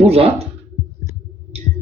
Bu zat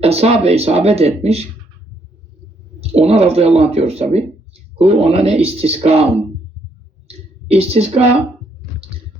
esabe isabet etmiş. Ona radıyallahu anh diyoruz tabi. Hu ona ne istiskaun. İstiska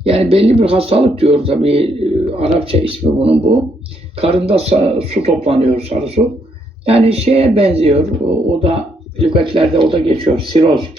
yani belli bir hastalık diyor tabi. e, Arapça ismi bunun bu. Karında su toplanıyor sarı su. Yani şeye benziyor. O, o da lügatlerde o da geçiyor. Siroz.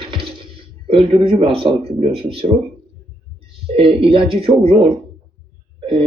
Öldürücü bir hastalık biliyorsun siroz. E, ilacı çok zor. E,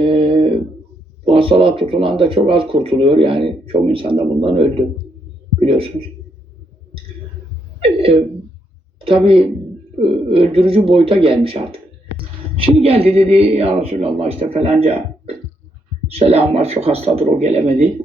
bu hastalığa tutulan da çok az kurtuluyor. Yani çok insan da bundan öldü. Biliyorsunuz. E, tabii öldürücü boyuta gelmiş artık. Şimdi geldi dedi ya Resulallah işte falanca selam var çok hastadır o gelemedi.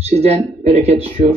Sizden bereket istiyor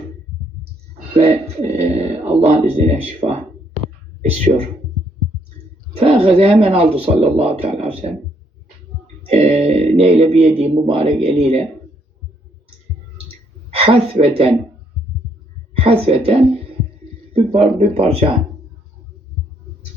ve e, Allah'ın izniyle şifa istiyor. Fâhâze hemen aldı sallallahu aleyhi ve sellem. E, neyle bir yediği mübarek eliyle hasveten hasveten bir, par, bir parça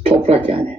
toprak yani.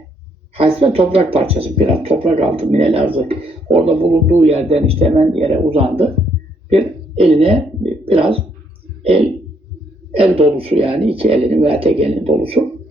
Hasve toprak parçası. Biraz toprak aldı minel arzı. Orada bulunduğu yerden işte hemen yere uzandı. Bir eline bir- biraz el el dolusu yani iki elinin veya tek elinin dolusu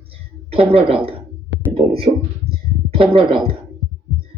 toprak aldı. Dolusu toprak aldı.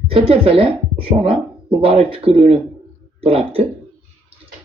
Fetefele sonra mübarek tükürüğünü bıraktı.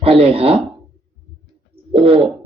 Aleyha o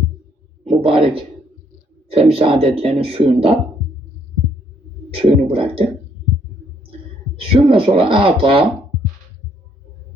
mübarek femiz adetlerinin suyundan suyunu bıraktı. Sümme sonra ata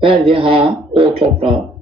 verdi ha o toprağı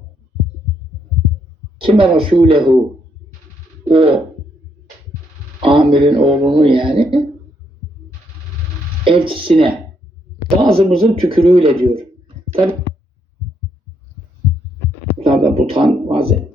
kime Resulehu o amirin oğlunu yani elçisine bazımızın tükürüğüyle diyor. Tabi da butan bazen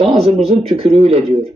bazımızın tükürüğüyle diyor.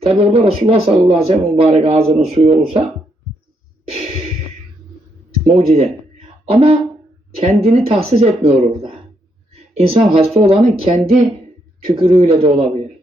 Tabi orada Resulullah sallallahu aleyhi ve sellem mübarek ağzının suyu olsa püf, mucize. Ama kendini tahsis etmiyor orada. İnsan hasta olanın kendi tükürüğüyle de olabilir.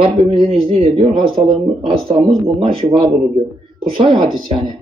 Rabbimizin izniyle diyor hastalığımız, hastamız bundan şifa bulur diyor. Bu say hadis yani.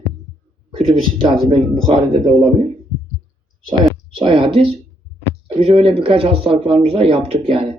Kütüb-i Sitte hadisi, belki Bukhari'de de olabilir. Say, say hadis. Biz öyle birkaç hastalıklarımızda yaptık yani.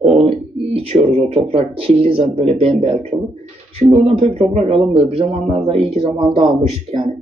O içiyoruz o toprak kirli zaten böyle bembeyaz toprak. Şimdi oradan pek toprak alınmıyor. Bir zamanlarda iyi ki zamanda almıştık yani.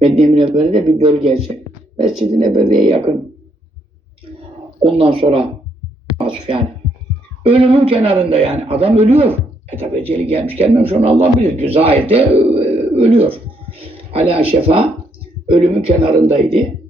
Medine Münevvere'de bir bölgesi. Mescid-i Nebevi'ye yakın. Ondan sonra Asuf yani. Ölümün kenarında yani. Adam ölüyor. E tabi eceli gelmiş gelmemiş onu Allah bilir. Zahirde e, ölüyor. Ala şefa ölümün kenarındaydı.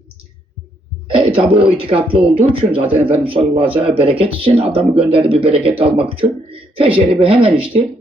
E tabi o itikatlı olduğu için zaten Efendimiz sallallahu aleyhi ve sellem bereket için adamı gönderdi bir bereket almak için. Feşeribi hemen içti.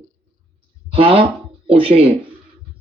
Ha o şeyi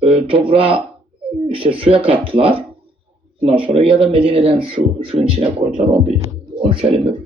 e, toprağa işte suya kattılar. Ondan sonra ya da Medine'den su, suyun içine koydular. O bir o söylemiyor.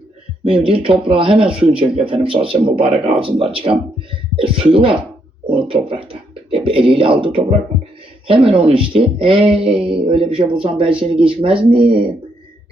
Mühim değil toprağı hemen suyun içine Efendimiz sallallahu aleyhi ve sellem mübarek ağzından çıkan e, suyu var o toprakta. E, eliyle aldı toprak var. Hemen onu içti. Ey öyle bir şey bulsam ben seni geçmez miyim?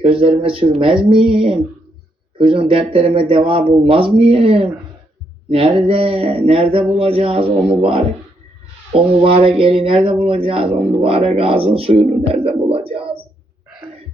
Gözlerime sürmez miyim? Gözün dertlerime deva bulmaz mıyım? Nerede? Nerede bulacağız o mübarek? O mübarek eli nerede bulacağız? O mübarek ağzın suyunu nerede bulacağız?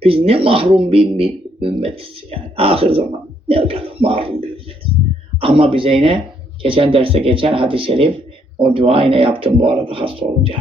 Biz ne mahrum bir ümmet- ümmetiz yani. Ahir zaman ne kadar mahrum bir ümmetiz. Ama bize yine geçen derste geçen hadis-i şerif o dua yine yaptım bu arada hasta olunca.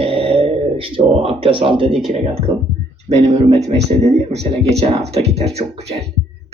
Ee, işte o abdest al dedi iki rekat kıl. Benim hürmetime ise dedi ya, mesela geçen haftaki ders çok güzel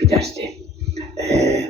bir dersti. Ee,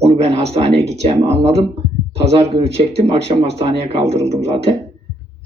onu ben hastaneye gideceğimi anladım. Pazar günü çektim. Akşam hastaneye kaldırıldım zaten.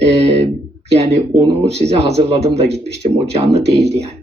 Ee, yani onu size hazırladım da gitmiştim. O canlı değildi yani.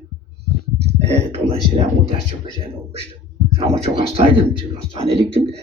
Ee, dolayısıyla o ders çok güzel olmuştu. Ama çok hastaydım. Çünkü hastaneliktim bile.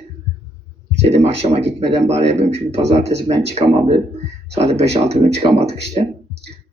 Dedim akşama gitmeden bari yapayım. Çünkü pazartesi ben çıkamam dedim. Sadece 5-6 gün çıkamadık işte.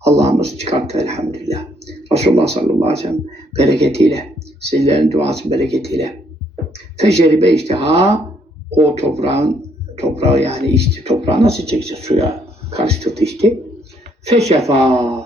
Allah'ımız çıkarttı elhamdülillah. Resulullah sallallahu aleyhi ve sellem bereketiyle, sizlerin duası bereketiyle. Feceribe işte ha o toprağın toprağı yani içti. Toprağı nasıl çekecek? Suya karıştırdı içti. Feşefa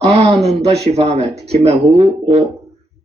anında şifa verdi. Kime hu o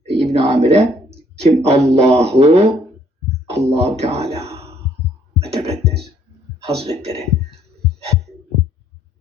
İbn Amir'e kim Allahu Allahu Teala ve Hazretleri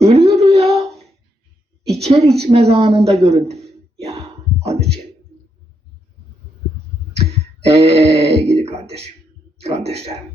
Ölüyordu ya. İçer içmez anında göründü. Ya onun için. Şey. Ee, gidi kardeşim. Kardeşlerim.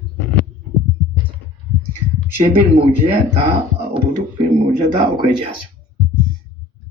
Şey bir mucize daha okuduk. Bir mucize daha okuyacağız.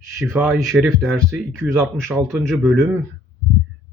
Şifa-i Şerif dersi 266. bölüm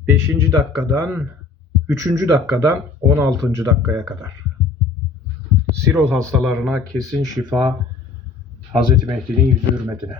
5. dakikadan 3. dakikadan 16. dakikaya kadar. Siroz hastalarına kesin şifa Hz. Mehdi'nin yüzü hürmetine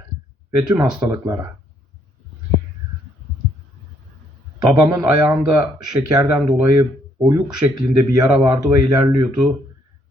ve tüm hastalıklara. Babamın ayağında şekerden dolayı oyuk şeklinde bir yara vardı ve ilerliyordu.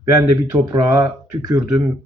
Ben de bir toprağa tükürdüm,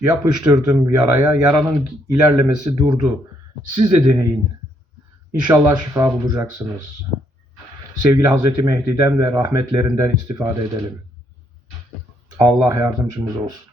yapıştırdım yaraya. Yaranın ilerlemesi durdu. Siz de deneyin. İnşallah şifa bulacaksınız. Sevgili Hazreti Mehdi'den ve rahmetlerinden istifade edelim. Allah yardımcımız olsun.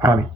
Amin.